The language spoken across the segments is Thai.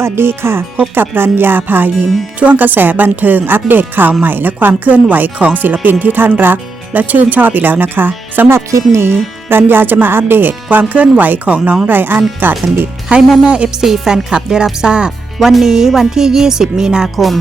วัสดีค่ะ พบกับรัญญาพายิ้ม ช่วงกระแสบันเทิงอัปเดตข่าวใหม่และความเคลื่อนไหวของศิลปินที่ท่านรัก และชื่นชอบอีกแล้วนะคะสำหรับคลิปนี้ รัญญาจะมาอัปเดตความเคลื่อนไหวของน้องไรอันกาดบัณฑิต ให้แม่แม่ๆ FC แฟนคลับได้รับทราบ วันนี้วันที่ 20 มีนาคม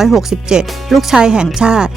2567 ลูกชายแห่งชาติ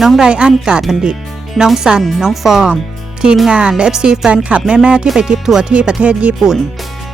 น้องไรอันกาดบัณฑิต น้องซัน น้องฟอร์ม ทีมงานและ FC แฟนคลับแม่ๆที่ไปทริปทัวร์ที่ประเทศญี่ปุ่น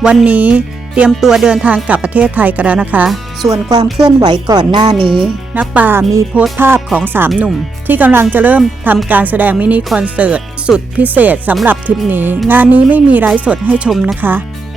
วันนี้ เตรียมตัวเดินทางกลับประเทศไทยกันแล้วนะคะ ส่วนความเคลื่อนไหวก่อนหน้านี้นับปามีโพสต์ภาพของ 3 หนุ่ม ที่กำลังจะเริ่มทำการแสดงมินิคอนเสิร์ต สุดพิเศษสำหรับทริปนี้ งานนี้ไม่มีไลฟ์สดให้ชมนะคะ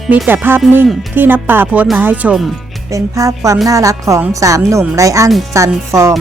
มีแต่ภาพนิ่งที่นับปาโพสต์มาให้ชม เป็นภาพความน่ารักของ 3 หนุ่มไรอันซันฟอร์ม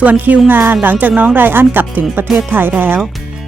ส่วนคิวงานหลังจากน้องไรอันกลับถึงประเทศไทยแล้ว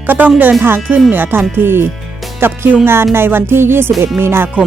ก็ต้องเดินทางขึ้นเหนือทันที กับคิวงานในวันที่ 21 มีนาคม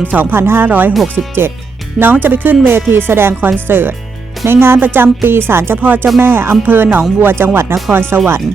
2567 น้องจะไปขึ้นเวทีแสดงคอนเสิร์ต ในงานประจำปีศาลเจ้าพ่อเจ้าแม่อำเภอหนองบัวจังหวัดนครสวรรค์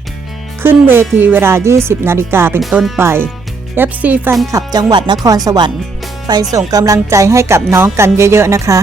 ขึ้นเวทีเวลา 20 นาฬิกาเป็นต้นไป FC แฟนคลับจังหวัดนครสวรรค์ ไปส่งกำลังใจให้กับน้องกันเยอะๆนะคะ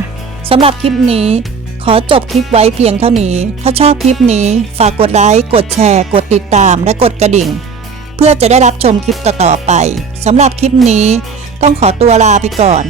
สำหรับคลิปนี้ ขอจบคลิปไว้เพียงเท่านี้ ถ้าชอบคลิปนี้ฝากกดไลค์ กดแชร์ กดติดตาม และกดกระดิ่ง เพื่อจะได้รับชมคลิปต่อๆไปสำหรับคลิปนี้ต้องขอตัวลาไปก่อน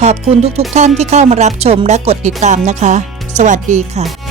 ขอบคุณทุกๆทท่านที่เข้ามารับชมและกดติดตามนะคะ สวัสดีค่ะ